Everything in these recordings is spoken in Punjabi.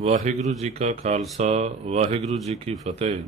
ਵਾਹਿਗੁਰੂ ਜੀ ਕਾ ਖਾਲਸਾ, ਵਾਹਿਗੁਰੂ ਜੀ ਕੀ ਫਤਿਹ।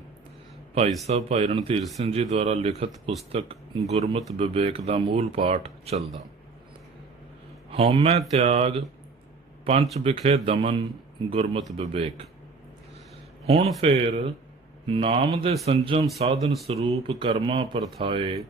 ਭਾਈ ਸਾਹਿਬ, ਭਾਈ ਰਣਧੀਰ ਸਿੰਘ ਜੀ ਦੁਆਰਾ ਲਿਖਤ ਪੁਸਤਕ ਗੁਰਮਤਿ ਵਿਵੇਕ ਦਾ ਮੂਲ ਪਾਠ ਚੱਲਦਾ। ਹਉਮੈ ਤਿਆਗ ਪੰਚ ਵਿਖੇ ਦਮਨ ਗੁਰਮਤਿ ਵਿਵੇਕ। ਹੁਣ ਫੇਰ ਨਾਮ ਦੇ ਸੰਜਮ ਸਾਧਨ ਸਰੂਪ ਕਰਮਾਂ ਪਰਥਾਏ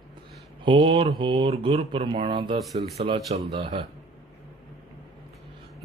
ਹੋਰ ਹੋਰ ਗੁਰ ਪ੍ਰਮਾਣਾਂ ਦਾ ਸਿਲਸਿਲਾ ਚੱਲਦਾ ਹੈ।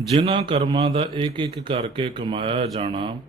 ਜਿਨ੍ਹਾਂ ਕਰਮਾਂ ਦਾ ਇੱਕ ਇੱਕ ਕਰਕੇ ਕਮਾਇਆ ਜਾਣਾ,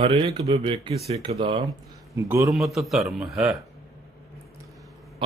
ਹਰੇਕ ਵਿਵੇਕੀ ਸਿੱਖ ਦਾ ਗੁਰਮਤ ਧਰਮ ਹੈ।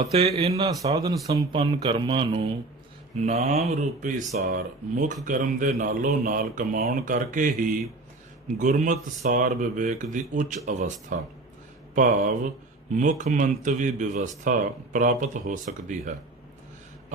ਅਤੇ ਇਹਨਾਂ ਸਾਧਨ ਸੰਪੰਨ ਕਰਮਾਂ ਨੂੰ ਨਾਮ ਰੂਪੀ ਸਾਰ, ਮੁੱਖ ਕਰਮ ਦੇ ਨਾਲੋਂ ਨਾਲ ਕਮਾਉਣ ਕਰਕੇ ਹੀ ਗੁਰਮਤ ਸਾਰ ਵਿਵੇਕ ਦੀ ਉੱਚ ਅਵਸਥਾ, ਭਾਵ ਮੁੱਖ ਮੰਤਵੀ ਵਿਵਸਥਾ ਪ੍ਰਾਪਤ ਹੋ ਸਕਦੀ ਹੈ।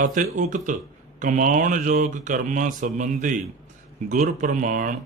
ਅਤੇ ਉਕਤ ਕਮਾਉਣ ਯੋਗ ਕਰਮਾਂ ਸੰਬੰਧੀ ਗੁਰ ਪ੍ਰਮਾਣ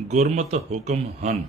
ਗੁਰਮਤ ਹੁਕਮ ਹਨ।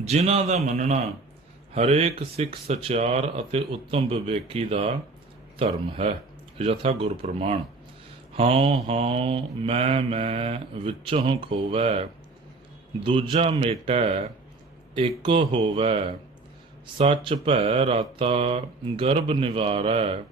ਜਿਨ੍ਹਾਂ ਦਾ ਮੰਨਣਾ ਹਰੇਕ ਸਿੱਖ ਸਚਿਆਰ ਅਤੇ ਉੱਤਮ ਵਿਵੇਕੀ ਦਾ ਧਰਮ ਹੈ। ਯਥਾ ਗੁਰ ਪ੍ਰਮਾਣ। ਹਉ ਹਉ ਮੈਂ ਮੈਂ ਵਿੱਚੋਂ ਖੋਵੈ, ਦੂਜਾ ਮੇਟੈ ਏਕੋ ਹੋਵੈ, ਸੱਚ ਭੈ ਰਾਤਾ ਗਰਭ ਨਿਵਾਰੈ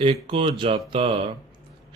ਏਕੋ ਜਾਤਾ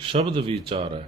ਸ਼ਬਦ ਵਿਚਾਰੈ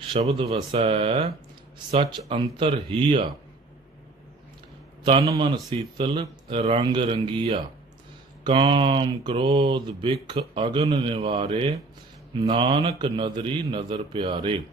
ਸ਼ਬਦ ਵਸੈ, ਸਚ ਅੰਤਰ ਹੀ ਆ। ਤਨ ਮਨ ਸੀਤਲ, ਰੰਗ ਰੰਗੀਆ। ਕਾਮ ਕ੍ਰੋਧ ਬਿਖ ਅਗਨ ਨਿਵਾਰੇ, ਨਾਨਕ ਨਦਰੀ ਨਦਰ ਪਿਆਰੇ।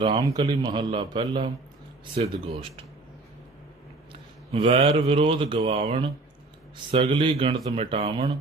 ਰਾਮਕਲੀ ਮਹੱਲਾ ਪਹਿਲਾ, ਸਿੱਧ ਗੋਸ਼ਟ। ਵੈਰ ਵਿਰੋਧ ਗਵਾਵਣ, ਸਗਲੀ ਗਣਤ ਮਿਟਾਵਣ।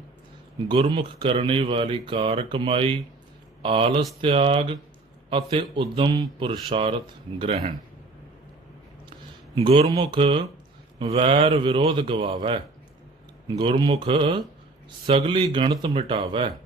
ਗੁਰਮੁਖ ਕਰਨੀ ਵਾਲੀ ਕਾਰ ਕਮਾਈ ਆਲਸ ਤਿਆਗ ਅਤੇ ਉਦਮ ਪੁਰਸ਼ਾਰਥ ਗ੍ਰਹਿਣ। ਗੁਰਮੁਖ ਵੈਰ ਵਿਰੋਧ ਗਵਾਵੈ। ਗੁਰਮੁਖ ਸਗਲੀ ਗਣਤ ਮਿਟਾਵੈ।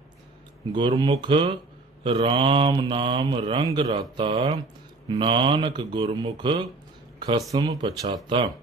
ਗੁਰਮੁਖ RAM ਨਾਮ ਰੰਗ ਰਾਤਾ। ਨਾਨਕ ਗੁਰਮੁਖ ਖਸਮ ਪਛਾਤਾ।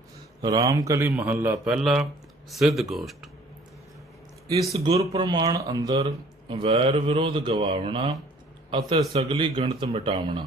ਰਾਮਕਲੀ ਮਹੱਲਾ ਪਹਿਲਾ, ਸਿੱਧ ਗੋਸ਼ਟ। ਇਸ ਗੁਰ ਪ੍ਰਮਾਣ ਅੰਦਰ ਵੈਰ ਵਿਰੋਧ ਗਵਾਵਣਾ ਅਤੇ ਸਗਲੀ ਗਣਤ ਮਿਟਾਵਣਾ,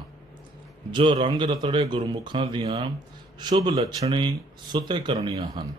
ਜੋ ਰੰਗ ਰਤੜੇ ਗੁਰਮੁਖਾਂ ਦੀਆਂ ਸ਼ੁਭ ਲੱਛਣੀ ਸੁਤੇ ਕਰਨੀਆਂ ਹਨ।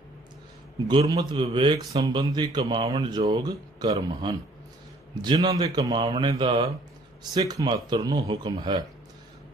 ਗੁਰਮਤ ਵਿਵੇਕ ਸੰਬੰਧੀ ਕਮਾਵਣ ਯੋਗ ਕਰਮ ਹਨ। ਜਿਨ੍ਹਾਂ ਦੇ ਕਮਾਵਣੇ ਦਾ ਸਿੱਖ ਮਾਤਰ ਨੂੰ ਹੁਕਮ ਹੈ।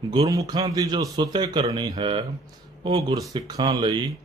ਗੁਰਮੁਖਾਂ ਦੀ ਜੋ ਸੁਤੇ ਕਰਨੀ ਹੈ, ਉਹ ਗੁਰਸਿੱਖਾਂ ਲਈ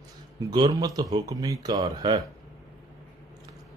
ਗੁਰਮਤ ਹੁਕਮੀ ਕਾਰ ਹੈ।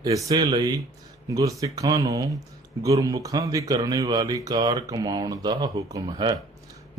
ਇਸੇ ਲਈ ਗੁਰਸਿੱਖਾਂ ਨੂੰ ਗੁਰਮੁਖਾਂ ਦੀ ਕਰਨੀ ਵਾਲੀ ਕਾਰ ਕਮਾਉਣ ਦਾ ਹੁਕਮ ਹੈ।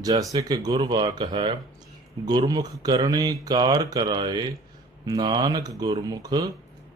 ਜੈਸੇ ਕਿ ਗੁਰਵਾਕ ਹੈ, ਗੁਰਮੁਖ ਕਰਨੀ ਕਾਰ ਕਰਾਏ, ਨਾਨਕ ਗੁਰਮੁਖ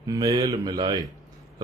ਮੇਲ ਮਿਲਾਏ।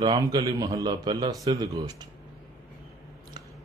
ਰਾਮਕਲੀ ਮਹੱਲਾ ਪਹਿਲਾ ਸਿੱਧ ਗੋਸ਼ਟ।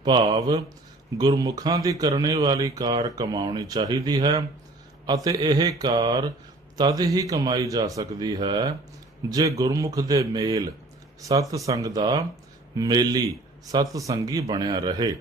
ਭਾਵ, ਗੁਰਮੁਖਾਂ ਦੀ ਕਰਨੇ ਵਾਲੀ ਕਾਰ ਕਮਾਉਣੀ ਚਾਹੀਦੀ ਹੈ ਅਤੇ ਇਹ ਕਾਰ ਤਦ ਹੀ ਕਮਾਈ ਜਾ ਸਕਦੀ ਹੈ ਜੇ ਗੁਰਮੁਖ ਦੇ ਮੇਲ ਸਤ ਸੰਗ ਦਾ ਮੇਲੀ ਸਤ ਸੰਗੀ ਬਣਿਆ ਰਹੇ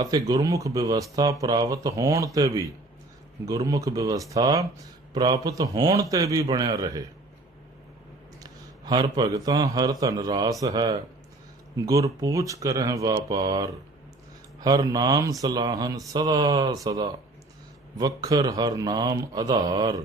ਅਤੇ ਗੁਰਮੁਖ ਵਿਵਸਥਾ ਪ੍ਰਾਪਤ ਹੋਣ ਤੇ ਵੀ, ਗੁਰਮੁਖ ਵਿਵਸਥਾ ਪ੍ਰਾਪਤ ਹੋਣ ਤੇ ਵੀ ਬਣਿਆ ਰਹੇ। ਹਰ ਭਗਤਾਂ ਹਰ ਧਨ ਰਾਸ ਹੈ, ਗੁਰ ਪੂਛ ਕਰਹਿ ਵਾਪਾਰ। ਹਰ ਨਾਮ ਸਲਾਹਨ ਸਦਾ ਸਦਾ, ਵਖਰ ਹਰ ਨਾਮ ਆਧਾਰ।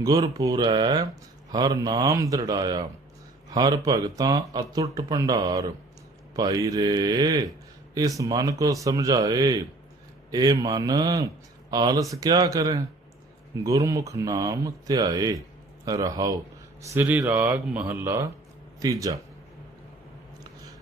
ਗੁਰ ਪੂਰੈ, ਹਰ ਨਾਮ ਦ੍ਰਿੜਾਇਆ, ਹਰ ਭਗਤਾਂ ਅਤੁੱਟ ਭੰਡਾਰ। ਭਾਈ ਰੇ, ਇਸ ਮਨ ਕੋ ਸਮਝਾਏ। ਇਹ ਮਨ ਆਲਸ ਕਿਆ ਕਰੇ? ਗੁਰਮੁਖ ਨਾਮ ਧਿਆਏ। ਰਹਾਉ ਸ੍ਰੀ ਰਾਗ ਮਹੱਲਾ ਤੀਜਾ।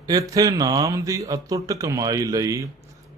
ਇੱਥੇ ਨਾਮ ਦੀ ਅਤੁੱਟ ਕਮਾਈ ਲਈ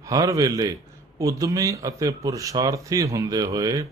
ਹਰ ਵੇਲੇ ਉਦਮੀ ਅਤੇ ਪੁਰਸ਼ਾਰਥੀ ਹੁੰਦੇ ਹੋਏ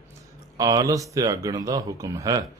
ਆਲਸ ਤਿਆਗਣ ਦਾ ਹੁਕਮ ਹੈ,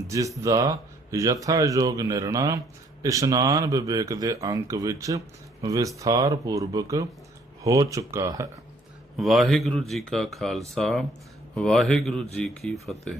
ਜਿਸ ਦਾ ਯਥਾ ਯੋਗ ਨਿਰਣਾ ਇਸ਼ਨਾਨ ਵਿਵੇਕ ਦੇ ਅੰਕ ਵਿੱਚ ਵਿਸਥਾਰ ਪੂਰਵਕ ਹੋ ਚੁੱਕਾ ਹੈ। ਵਾਹਿਗੁਰੂ ਜੀ ਕਾ ਖਾਲਸਾ, ਵਾਹਿਗੁਰੂ ਜੀ ਕੀ ਫਤਿਹ।